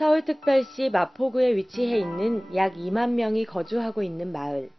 서울특별시 마포구에 위치해 있는 약 2만 명이 거주하고 있는 마을.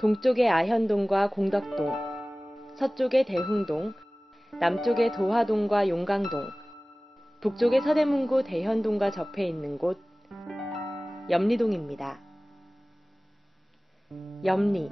동쪽에 아현동과 공덕동, 서쪽에 대흥동, 남쪽에 도화동과 용강동, 북쪽에 서대문구 대현동과 접해 있는 곳 염리동입니다. 염리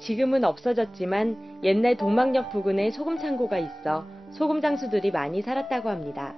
지금은 없어졌지만 옛날 동막역 부근에 소금 창고가 있어 소금 장수들이 많이 살았다고 합니다.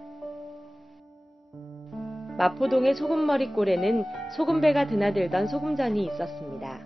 마포동의 소금머리골에는 소금배가 드나들던 소금전이 있었습니다.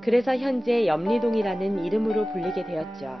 그래서 현재 염리동이라는 이름으로 불리게 되었죠.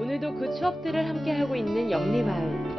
오늘도 그 추억들을 함께하고 있는 염리마을.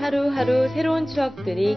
하루하루 새로운 추억들이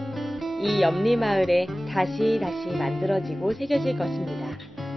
이 염리 마을에 다시 다시 만들어지고 새겨질 것입니다.